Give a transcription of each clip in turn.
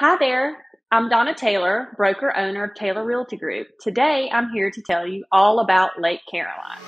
Hi there. I'm Donna Taylor, broker owner of Taylor Realty Group. Today I'm here to tell you all about Lake Caroline.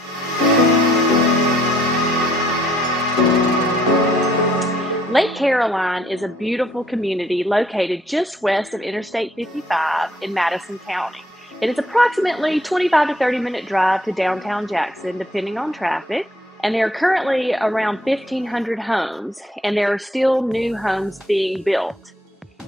Lake Caroline is a beautiful community located just west of Interstate 55 in Madison County. It is approximately 25 to 30 minute drive to downtown Jackson, depending on traffic. And there are currently around 1,500 homes, and there are still new homes being built.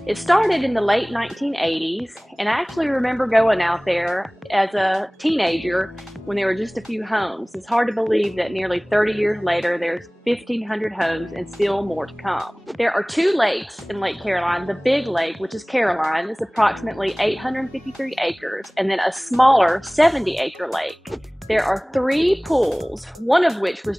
It started in the late 1980s, and I actually remember going out there as a teenager when there were just a few homes. It's hard to believe that nearly 30 years later, there's 1,500 homes and still more to come. There are two lakes in Lake Caroline. The Big Lake, which is Caroline, is approximately 853 acres, and then a smaller 70 acre lake. There are three pools, one of which was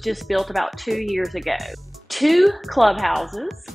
just built about two years ago, two clubhouses.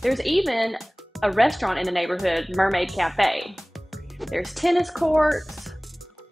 There's even a restaurant in the neighborhood, Mermaid Cafe. There's tennis courts,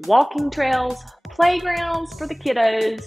walking trails, playgrounds for the kiddos,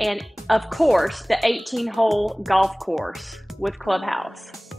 and of course, the 18 hole golf course with clubhouse.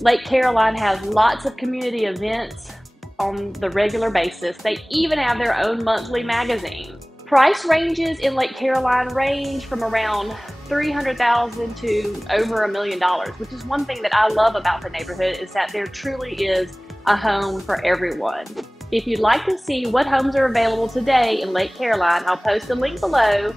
Lake Caroline has lots of community events on the regular basis. They even have their own monthly magazine. Price ranges in Lake Caroline range from around 300,000 to over a million dollars, which is one thing that I love about the neighborhood is that there truly is a home for everyone. If you'd like to see what homes are available today in Lake Caroline, I'll post a link below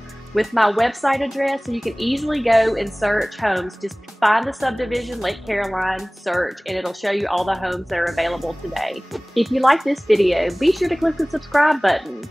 with my website address so you can easily go and search homes. Just find the subdivision Lake Caroline, search, and it'll show you all the homes that are available today. If you like this video, be sure to click the subscribe button.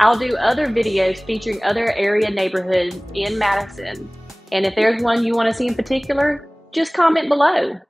I'll do other videos featuring other area neighborhoods in Madison. And if there's one you want to see in particular, just comment below.